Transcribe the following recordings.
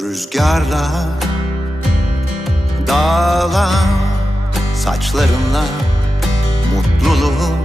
Rüzgarla Dağılan Saçlarınla Mutluluğu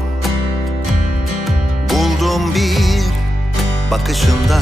Buldum bir Bakışında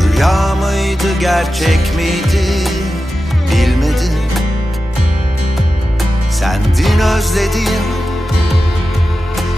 Rüya mıydı gerçek miydi Bilmedim. Sendin özledim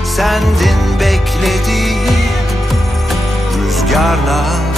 Sendin beklediğim Rüzgarla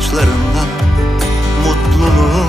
Saçlarında Mutluluğu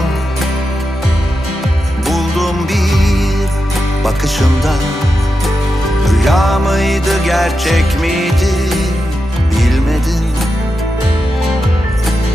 Buldum bir Bakışında Rüya mıydı gerçek miydi Bilmedim.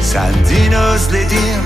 Sendin özledim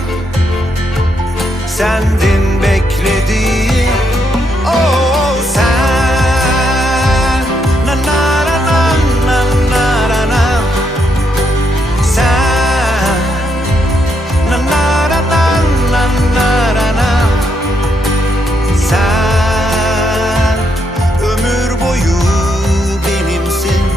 Sendin beklediğim Oh